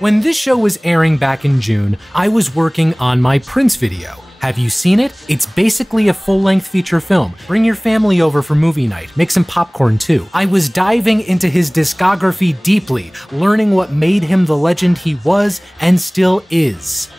When this show was airing back in June, I was working on my Prince video. Have you seen it? It's basically a full length feature film. Bring your family over for movie night, make some popcorn too. I was diving into his discography deeply, learning what made him the legend he was and still is.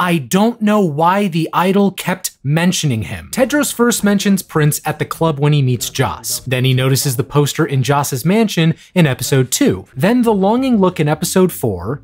I don't know why the idol kept mentioning him. Tedros first mentions Prince at the club when he meets Joss. Then he notices the poster in Joss's mansion in episode 2. Then the longing look in episode 4.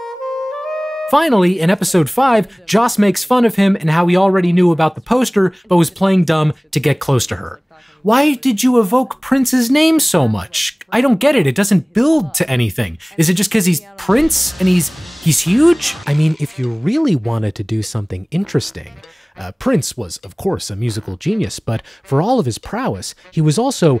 Finally, in episode 5, Joss makes fun of him and how he already knew about the poster but was playing dumb to get close to her. Why did you evoke Prince's name so much? I don't get it. It doesn't build to anything. Is it just because he's Prince and he's he's huge? I mean, if you really wanted to do something interesting, uh, Prince was, of course, a musical genius, but for all of his prowess, he was also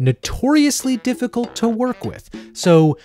notoriously difficult to work with. So,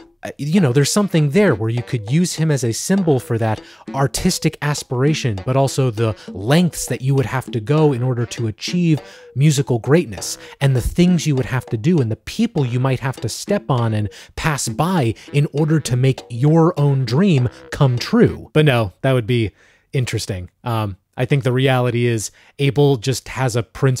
you know, there's something there where you could use him as a symbol for that artistic aspiration, but also the lengths that you would have to go in order to achieve musical greatness, and the things you would have to do, and the people you might have to step on and pass by in order to make your own dream come true. But no, that would be interesting. Um, I think the reality is Abel just has a Prince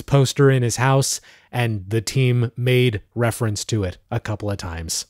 poster in his house, and the team made reference to it a couple of times.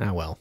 Ah, well.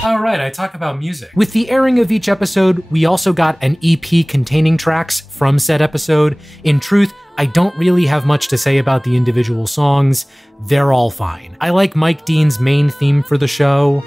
All right, I talk about music. With the airing of each episode, we also got an EP containing tracks from said episode. In truth, I don't really have much to say about the individual songs. They're all fine. I like Mike Dean's main theme for the show.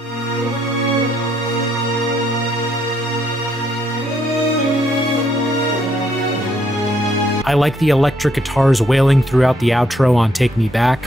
I like the electric guitars wailing throughout the outro on Take Me Back.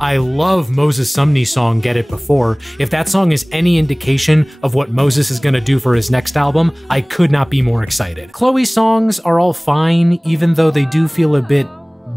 I love Moses Sumney's song Get It Before. If that song is any indication of what Moses is going to do for his next album, I could not be more excited. Chloe's songs are all fine, even though they do feel a bit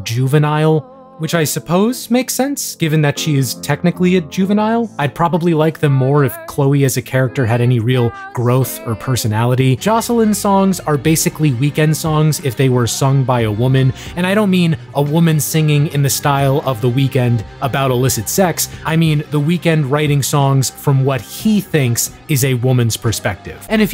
juvenile. Which I suppose makes sense, given that she is technically a juvenile. I'd probably like them more if Chloe as a character had any real growth or personality. Jocelyn's songs are basically Weeknd songs if they were sung by a woman, and I don't mean a woman singing in the style of The Weeknd about illicit sex, I mean The Weeknd writing songs from what he thinks is a woman's perspective. And if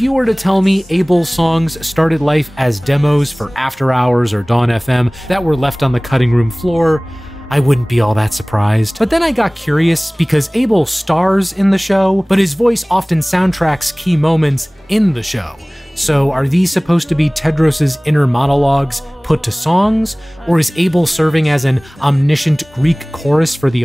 you were to tell me Abel's songs started life as demos for After Hours or Dawn FM that were left on the cutting room floor, I wouldn't be all that surprised. But then I got curious because Abel stars in the show, but his voice often soundtracks key moments in the show. So are these supposed to be Tedros's inner monologues put to songs? Or is Abel serving as an omniscient Greek chorus for the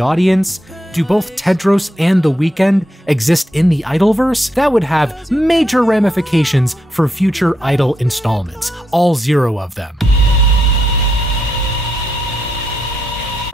audience? Do both Tedros and The Weeknd exist in the Idolverse? That would have major ramifications for future Idol installments, all zero of them.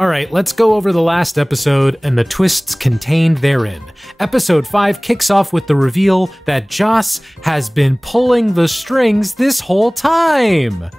All right, let's go over the last episode and the twists contained therein. Episode 5 kicks off with the reveal that Joss has been pulling the strings this whole time.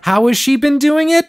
How has she been doing it?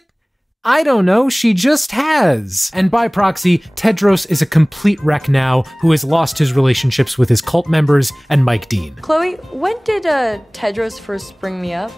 I don't know, she just has. And by proxy, Tedros is a complete wreck now who has lost his relationships with his cult members and Mike Dean. Chloe, when did uh, Tedros first bring me up?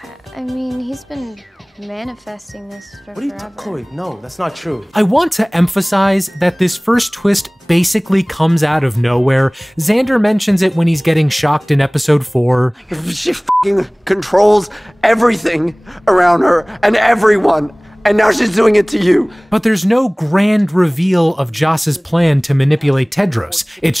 I mean, he's been manifesting this for What are you forever. talking? Chloe, no, that's not true. I want to emphasize that this first twist basically comes out of nowhere. Xander mentions it when he's getting shocked in episode 4. She fing controls everything around her and everyone. And now she's doing it to you. But there's no grand reveal of Joss's plan to manipulate Tedros. It's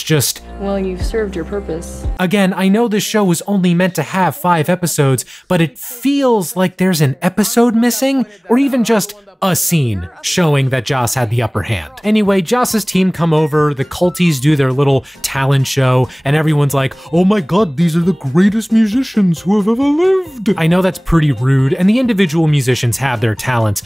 just, Well, you've served your purpose. again, I know this show was only meant to have five episodes, but it feels like there's an episode missing, or even just a scene showing that Joss had the upper hand. Anyway, Joss's team come over, the culties do their little talent show, and everyone's like, oh my god, these are the greatest musicians who have ever lived. I know that's pretty rude, and the individual musicians have their talents,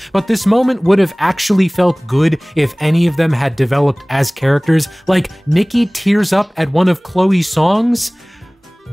but this moment would have actually felt good if any of them had developed as characters. Like, Nikki tears up at one of Chloe's songs.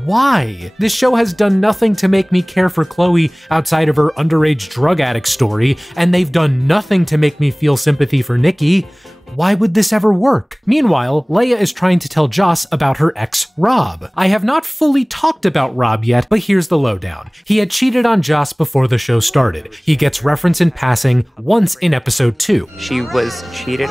Why? This show has done nothing to make me care for Chloe outside of her underage drug addict story, and they've done nothing to make me feel sympathy for Nikki. Why would this ever work? Meanwhile, Leia is trying to tell Joss about her ex, Rob. I have not fully talked about Rob yet, but here's the lowdown. He had cheated on Joss before the show started. He gets reference in passing once in episode 2. She was cheated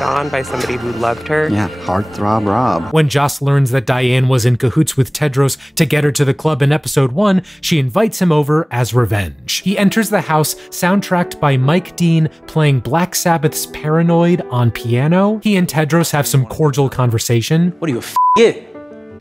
on by somebody who loved her. Yeah, heartthrob Rob. When Joss learns that Diane was in cahoots with Tedros to get get her to the club in episode 1, she invites him over as revenge. He enters the house soundtracked by Mike Dean playing Black Sabbath's Paranoid on piano. He and Tedros have some cordial conversation. What are you, a f-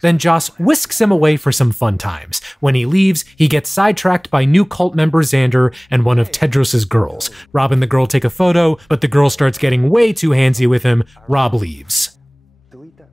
Then Joss whisks him away for some fun times. When he leaves, he gets sidetracked by new cult member Xander and one of Tedros's girls. Rob and the girl take a photo, but the girl starts getting way too handsy with him. Rob leaves.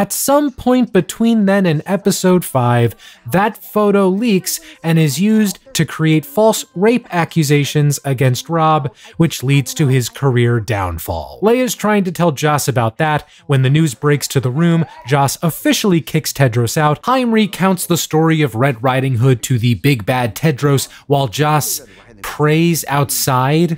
At some point between then and episode 5, that photo leaks and is used to create false rape accusations against Rob, which leads to his career downfall. Leia's trying to tell Joss about that. When the news breaks to the room, Joss officially kicks Tedros out. Chaim recounts the story of Red Riding Hood to the big bad Tedros, while Joss prays outside.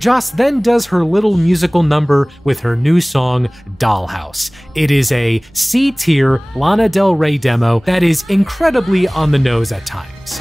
Joss then does her little musical number with her new song, Dollhouse. It is a C tier Lana Del Rey demo that is incredibly on the nose at times.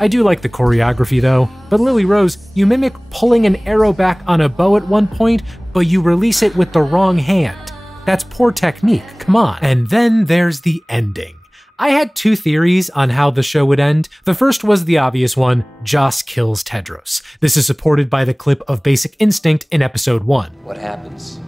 I do like the choreography though, but Lily Rose, you mimic pulling an arrow back on a bow at one point, but you release it with the wrong hand. That's poor technique, come on. And then there's the ending. I had two theories on how the show would end. The first was the obvious one Joss kills Tedros. This is supported by the clip of Basic Instinct in episode 1. What happens?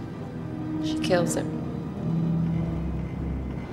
She kills him.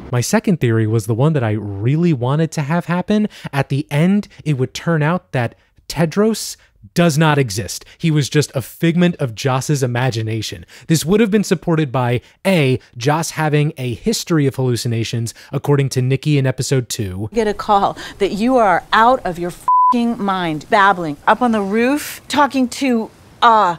My second theory was the one that I really wanted to have happen. At the end, it would turn out that Tedros does not exist. He was just a figment of Joss's imagination. This would have been supported by A, Joss having a history of hallucinations, according to Nikki in episode 2. Get a call that you are out of your mind, babbling up on the roof, talking to, uh,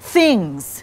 things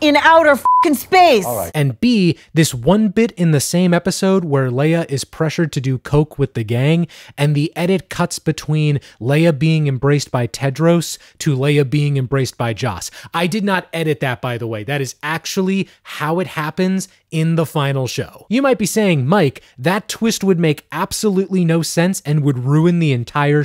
in outer fing space. And B, this one bit in the same episode where Leia is pressured to do coke with the gang, and the edit cuts between Leia being embraced by Tedros to Leia being embraced by Joss. I did not edit that, by the way. That is actually how it happens in the final show. You might be saying, Mike, that twist would make absolutely no sense and would ruin the entire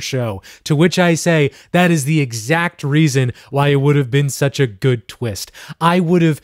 show. To which I say, that is the exact reason why it would have been such a good twist. I would have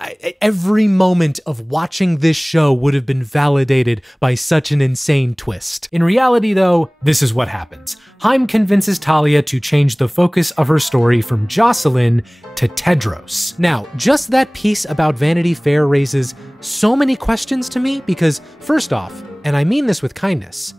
I, every moment of watching this show would have been validated by such an insane twist. In reality, though, this is what happens. Chaim convinces Talia to change the focus of her story from Jocelyn to Tedros. Now, just that piece about Vanity Fair raises so many questions to me because, first off, and I mean this with kindness,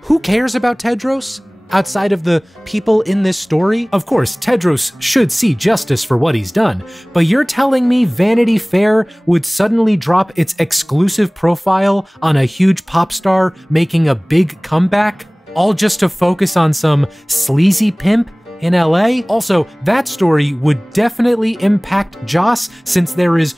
who cares about Tedros? Outside of the people in this story? Of course, Tedros should see justice for what he's done, but you're telling me Vanity Fair would suddenly drop its exclusive profile on a huge pop star making a big comeback? All just to focus on some sleazy pimp in LA? Also, that story would definitely impact Joss since there is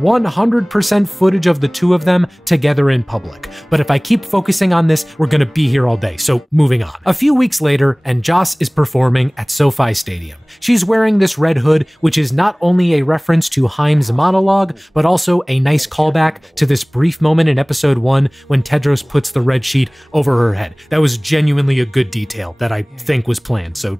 100% footage of the two of them together in public. But if I keep focusing on this, we're gonna be here all day, so moving on. A few weeks later, and Joss is performing at SoFi Stadium. She's wearing this red hood, which is not only a reference to Chaim's monologue, but also a nice callback to this brief moment in episode 1 when Tedros puts the red sheet over her head. That was genuinely a good detail that I think was planned, so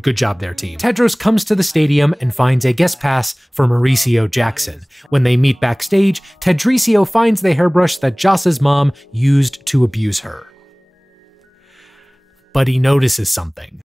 good job there, team. Tedros comes to the stadium and finds a guest pass for Mauricio Jackson. When they meet backstage, Tedricio finds the hairbrush that Joss's mom used to abuse her. But he notices something.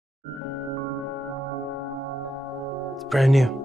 It's brand new.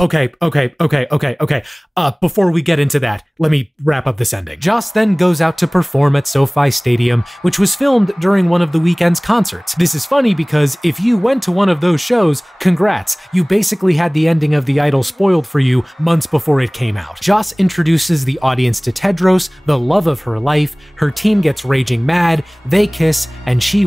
Okay, okay, okay, okay, okay. Uh, before we get into that, let me wrap up this ending. Joss then goes out to perform at SoFi Stadium, which was filmed during one of the Weeknd's concerts. This is funny because if you went to one of those shows, congrats, you basically had the ending of The Idol spoiled for you months before it came out. Joss introduces the audience to Tedros, the love of her life, her team gets raging mad, they kiss, and she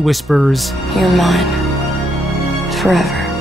whispers, You're mine. Forever.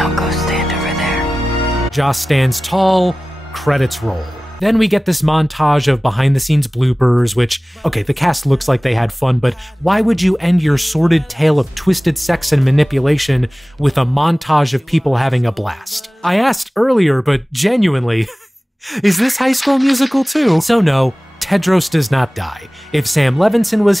Now go stand over there. Joss stands tall, credits roll. Then we get this montage of behind the scenes bloopers, which, okay, the cast looks like they had fun, but why would you end your sordid tale of twisted sex and manipulation with a montage of people having a blast? I asked earlier, but genuinely, Is this high school musical too? So, no, Tedros does not die. If Sam Levinson was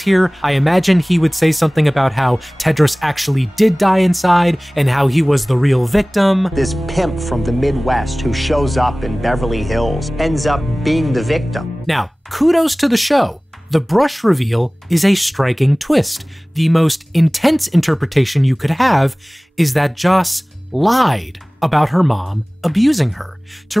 here, I imagine he would say something about how Tedros actually did die inside and how he was the real victim. This pimp from the Midwest who shows up in Beverly Hills ends up being the victim. Now, kudos to the show. The brush reveal is a striking twist. The most intense interpretation you could have is that Joss lied about her mom abusing her. To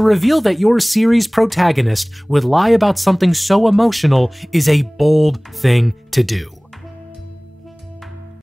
reveal that your series protagonist would lie about something so emotional is a bold thing to do.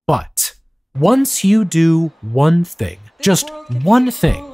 But once you do one thing, just one thing,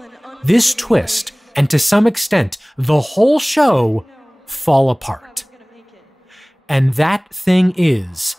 this twist, and to some extent the whole show, fall apart. And that thing is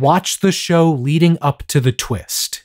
watch the show leading up to the twist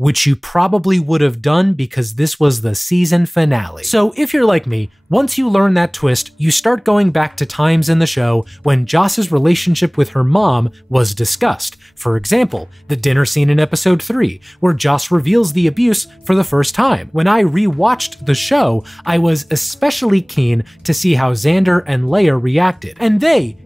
which you probably would have done because this was the season finale. So if you're like me, once you learn that twist, you start going back to times in the show when Joss's relationship with her mom was discussed. For example, the dinner scene in episode 3, where Joss reveals the abuse for the first time. When I rewatched the show, I was especially keen to see how Xander and Leia reacted, and they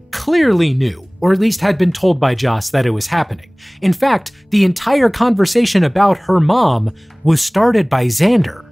clearly knew, or at least had been told by Joss that it was happening. In fact, the entire conversation about her mom was started by Xander.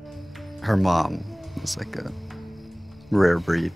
Her mom was like a rare breed.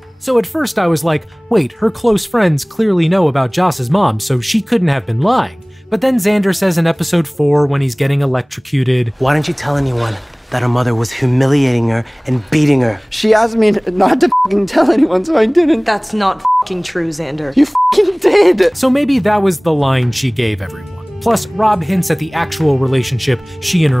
So at first I was like, wait, her close friends clearly know about Joss's mom, so she couldn't have been lying. But then Xander says in episode 4 when he's getting electrocuted, Why didn't you tell anyone that her mother was humiliating her and beating her? She asked me not to fing tell anyone, so I didn't. That's not fing true, Xander. You fing did! So maybe that was the line she gave everyone. Plus, Rob hints at the actual relationship she and her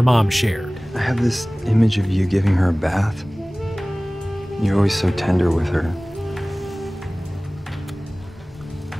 mom shared. I have this image of you giving her a bath. You're always so tender with her.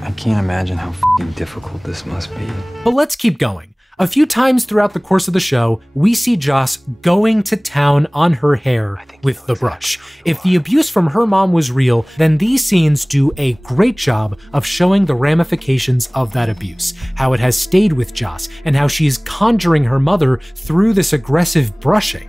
I can't imagine how fing difficult this must be. But let's keep going. A few times throughout the course of the show, we see Joss going to town on her hair with the brush. If the abuse from her mom was real, then these scenes do a great job of showing the ramifications of that abuse, how it has stayed with Joss, and how she is conjuring her mother through this aggressive brushing.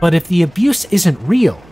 But if the abuse isn't real,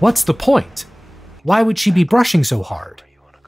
what's the point? Why would she be brushing so hard?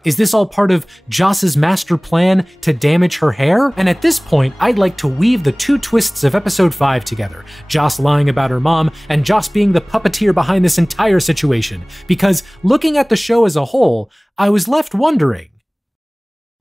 Is this all part of Joss's master plan to damage her hair? And at this point, I'd like to weave the two twists of episode 5 together Joss lying about her mom, and Joss being the puppeteer behind this entire situation. Because looking at the show as a whole, I was left wondering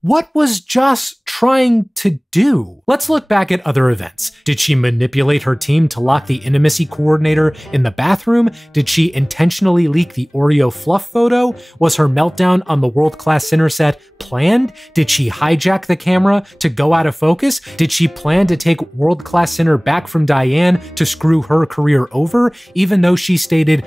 what was Joss trying to do? Let's look back at other events. Did she manipulate her team to lock the intimacy coordinator in the bathroom? Did she intentionally leak the Oreo fluff photo? Was her meltdown on the World Class Sinner set planned? Did she hijack the camera to go out of focus? Did she plan to take World Class Sinner back from Diane to screw her career over, even though she stated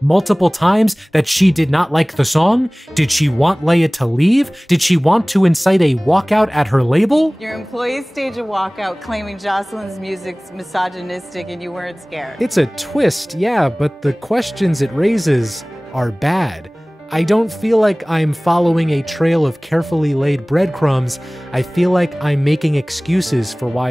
multiple times that she did not like the song? Did she want Leia to leave? Did she want to incite a walkout at her label? Your employees stage a walkout claiming Jocelyn's music's misogynistic and you weren't scared. It's a twist, yeah, but the questions it raises are bad. I don't feel like I'm following a trail of carefully laid breadcrumbs. I feel like I'm making excuses for why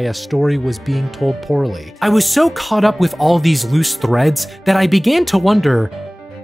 a story was being told poorly. I was so caught up with all these loose threads that I began to wonder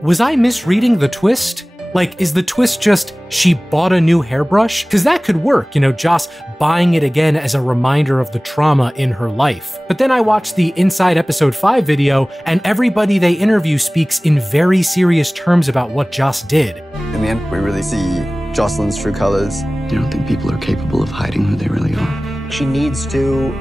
was I misreading the twist? Like, is the twist just she bought a new hairbrush? Because that could work, you know, Joss buying it again as a reminder of the trauma in her life. But then I watched the Inside Episode 5 video, and everybody they interview speaks in very serious terms about what Joss did. In the end, we really see Jocelyn's true colors. You don't think people are capable of hiding who they really are? She needs to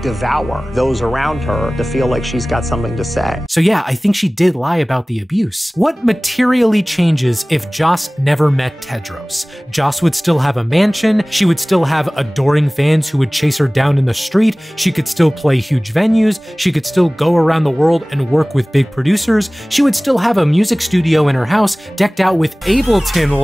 devour those around her to feel like she's got something to say. So, yeah, I think she did lie about the abuse. What materially changes if Joss never met Tedros? Joss would still have a mansion, she would still have adoring fans who would chase her down in the street, she could still play huge venues, she could still go around the world and work with big producers, she would still have a music studio in her house decked out with Ableton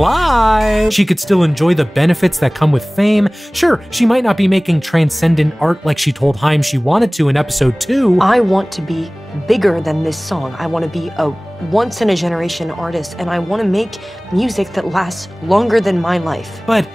Live, she could still enjoy the benefits that come with fame. Sure, she might not be making transcendent art like she told Chaim she wanted to in episode 2. I want to be bigger than this song. I want to be a once in a generation artist and I want to make music that lasts longer than my life. But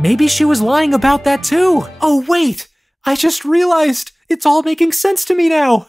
maybe she was lying about that too. Oh, wait, I just realized it's all making sense to me now.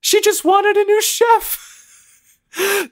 She just wanted a new chef.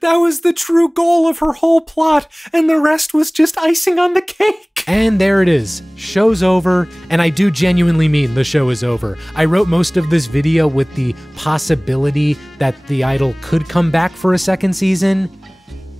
That was the true goal of her whole plot, and the rest was just icing on the cake. And there it is. Show's over, and I do genuinely mean the show is over. I wrote most of this video with the possibility that The Idol could come back for a second season.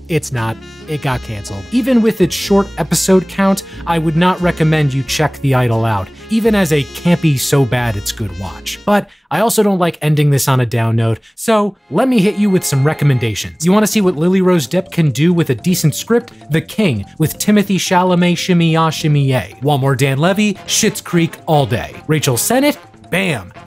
It's not. It got canceled. Even with its short episode count, I would not recommend you check The Idol out, even as a campy so bad it's good watch. But I also don't like ending this on a down note, so let me hit you with some recommendations. You want to see what Lily Rose Depp can do with a decent script? The King with Timothée Chalamet, Shimmy Ya, Shimmy Yay. One more Dan Levy, Schitt's Creek all day. Rachel Sennott, Bam!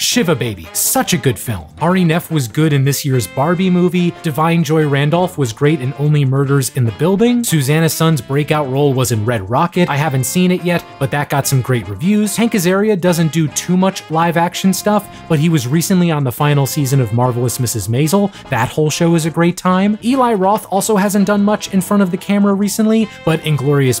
Shiva Baby, such a good film. Hari Nef was good in this year's Barbie movie. Da'Vine Joy Randolph was great in Only Murders in the Building. Suzanna Son's breakout role was in Red Rocket. I haven't seen it yet, but that got some great reviews. Hank Azaria doesn't do too much live action stuff, but he was recently on the final season of Marvelous Mrs. Maisel. That whole show is a great time. Eli Roth also hasn't done much in front of the camera recently, but Inglourious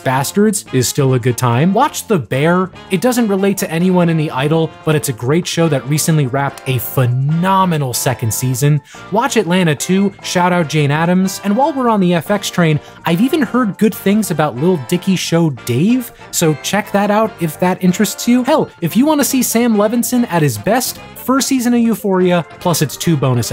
Basterds is still a good time. Watch The Bear. It doesn't relate to anyone in The Idol, but it's a great show that recently wrapped a phenomenal second season. Watch Atlanta 2, shout out Jane Adams, and while we're on the FX train, I've even heard good things about Lil Dicky show Dave, so check that out if that interests you. Hell, if you want to see Sam Levinson at his best, first season of Euphoria, plus its two bonus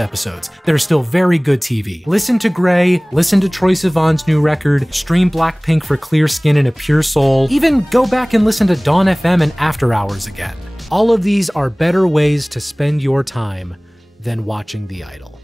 episodes. They're still very good TV. Listen to Grey, listen to Troye Sivan's new record, stream Blackpink for Clear Skin and a Pure Soul, even go back and listen to Dawn FM and After Hours again. All of these are better ways to spend your time than watching The Idol.